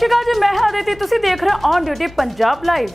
ਸ਼੍ਰੀ ਅਕਾਲ ਜੀ, ਮੈਂ ਹਾਂ ਅਦਿਤੀ। ਤੁਸੀਂ ਦੇਖ ਰਹੇ ਹੋ ਔਨ ਡਿਊਟੀ ਪੰਜਾਬ ਲਾਈਵ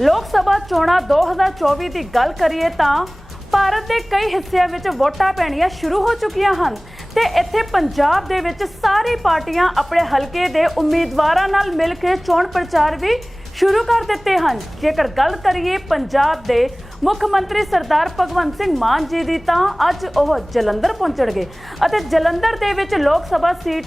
ਲੋਕ ਸਭਾ ਚੋਣਾਂ 2024 ਦੀ ਗੱਲ ਕਰੀਏ ਤਾਂ ਭਾਰਤ ਦੇ ਕਈ ਹਿੱਸਿਆਂ ਵਿੱਚ ਵੋਟਾਂ ਪੈਣੀਆਂ ਸ਼ੁਰੂ ਹੋ ਚੁੱਕੀਆਂ ਹਨ ਤੇ ਇੱਥੇ ਪੰਜਾਬ ਦੇ ਵਿੱਚ ਸਾਰੀ ਪਾਰਟੀਆਂ ਆਪਣੇ ਹਲਕੇ ਦੇ ਉਮੀਦਵਾਰਾਂ ਨਾਲ ਮਿਲ ਕੇ ਚੋਣ ਪ੍ਰਚਾਰ ਵੀ ਸ਼ੁਰੂ ਕਰ ਦਿੱਤੇ ਹਨ। ਜੇਕਰ ਗੱਲ ਕਰੀਏ ਪੰਜਾਬ ਦੇ ਮੁੱਖ ਮੰਤਰੀ ਸਰਦਾਰ ਭਗਵੰਤ ਸਿੰਘ ਮਾਨ ਜੀ ਦੀ ਤਾਂ ਅੱਜ ਉਹ ਜਲੰਧਰ ਪਹੁੰਚਣਗੇ ਅਤੇ ਜਲੰਧਰ ਦੇ ਵਿੱਚ ਲੋਕ ਸਭਾ ਸੀਟ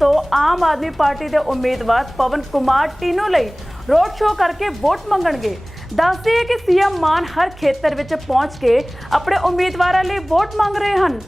ਤੋਂ ਆਮ ਆਦਮੀ ਪਾਰਟੀ ਦੇ ਉਮੀਦਵਾਰ ਪਵਨ ਕੁਮਾਰ ਟੀਨੂ ਲਈ ਰੋਡ ਸ਼ੋਅ ਕਰਕੇ ਵੋਟ ਮੰਗਣਗੇ। ਦੱਸਦੇ ਹੈ ਕਿ ਸੀਐਮ ਮਾਨ ਹਰ ਖੇਤਰ ਵਿੱਚ ਪਹੁੰਚ ਕੇ ਆਪਣੇ ਉਮੀਦਵਾਰਾਂ ਲਈ ਵੋਟ ਮੰਗ ਰਹੇ ਹਨ।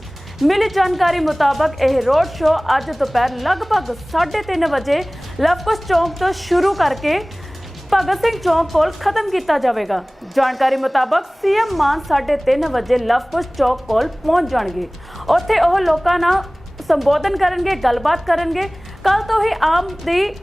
ਮਿਲੀ ਜਾਣਕਾਰੀ ਮੁਤਾਬਕ ਇਹ ਰੋਡ ਸ਼ੋਅ ਅੱਜ ਦੁਪਹਿਰ ਲਗਭਗ 3:30 ਵਜੇ ਲਵਕੁਸ਼ ਚੌਂਕ ਤੋਂ ਸ਼ੁਰੂ ਕਰਕੇ ਭਗਤ ਸਿੰਘ ਚੌਂਕ ਕੋਲ ਖਤਮ ਕੀਤਾ ਜਾਵੇਗਾ। ਜਾਣਕਾਰੀ ਮੁਤਾਬਕ ਸੀਐਮ ਮਾਨ 3:30 ਵਜੇ ਲਵਕੁਸ਼ ਚੌਕ ਕੋਲ ਪਹੁੰਚ ਜਾਣਗੇ। ਉੱਥੇ ਉਹ ਲੋਕਾਂ ਨਾਲ ਸੰਬੋਧਨ ਕਰਨਗੇ, ਗੱਲਬਾਤ ਕਰਨਗੇ। ਕੱਲ ਤੋਂ ਹੀ ਆਮ ਦੀ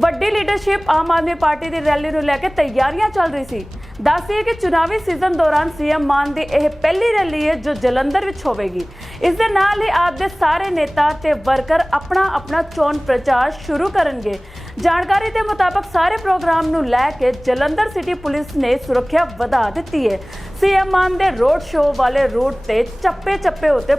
ਵੱਡੀ ਲੀਡਰਸ਼ਿਪ ਆਮ ਆਦਮੀ ਪਾਰਟੀ ਦੀ ਰੈਲੀ ਨੂੰ ਲੈ ਕੇ ਤਿਆਰੀਆਂ ਚੱਲ ਰਹੀ ਸੀ। ਦੱਸਿਏ ਕਿ ਚੁਣਾਵੀ ਸੀਜ਼ਨ ਦੌਰਾਨ ਸੀਐਮ ਮਾਨ ਦੀ ਇਹ ਪਹਿਲੀ ਰੈਲੀ ਹੈ ਜੋ ਜਲੰਧਰ ਵਿੱਚ ਹੋਵੇਗੀ। ਇਸ ਦੇ ਨਾਲ ਹੀ ਆਪ ਦੇ ਸਾਰੇ ਨੇਤਾ ਤੇ ਵਰਕਰ ਆਪਣਾ ਆਪਣਾ ਚੋਣ ਪ੍ਰਚਾਰ ਸ਼ੁਰੂ ਕਰਨਗੇ। ਜਾਣਕਾਰੀ ਦੇ ਮੁਤਾਬਕ ਸਾਰੇ ਪ੍ਰੋਗਰਾਮ ਨੂੰ ਲੈ ਕੇ ਜਲੰਧਰ ਸਿਟੀ ਪੁਲਿਸ ਨੇ ਸੁਰੱਖਿਆ ਵਧਾ ਦਿੱਤੀ ਹੈ। ਸੀਐਮ ਮਾਨ ਦੇ ਰੋਡ ਸ਼ੋਅ ਵਾਲੇ ਰੂਟ ਤੇ ਚੱਪੇ-ਚੱਪੇ ਉੱਤੇ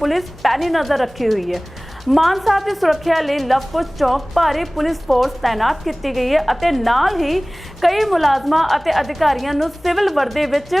ਪੁਲਿਸ ਪੈਣੀ ਨਜ਼ਰ ਰੱਖੀ ਹੋਈ ਹੈ। ਮਾਨ ਸਾਹਿਬ ਦੀ ਸੁਰੱਖਿਆ ਲਈ ਲਵਕੁਸ਼ ਚੌਕ ਭਾਰੀ ਪੁਲਿਸ ਫੋਰਸ ਤਾਇਨਾਤ ਕੀਤੀ ਗਈ ਹੈ ਅਤੇ ਨਾਲ ਹੀ ਕਈ ਮੁਲਾਜ਼ਮਾਂ ਅਤੇ ਅਧਿਕਾਰੀਆਂ ਨੂੰ ਸਿਵਲ ਵਰਦੀ ਵਿੱਚ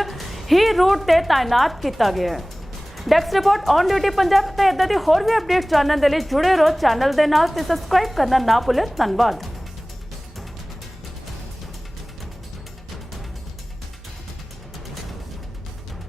ਹੀ ਰੂਟ ਤੇ ਤਾਇਨਾਤ ਕੀਤਾ ਗਿਆ ਹੈ। ਡੈਕਸ ਰਿਪੋਰਟ ਔਨ ਡਿਊਟੀ ਪੰਜਾਬ ਤੇ ਇਦਾਂ ਦੀ ਹੋਰ ਵੀ ਅਪਡੇਟ ਜਾਣਨ ਦੇ ਲਈ ਜੁੜੇ ਰਹੋ ਚੈਨਲ ਦੇ ਨਾਲ ਤੇ ਸਬਸਕ੍ਰਾਈਬ ਕਰਨਾ ਨਾ ਭੁੱਲੇ। ਧੰਨਵਾਦ।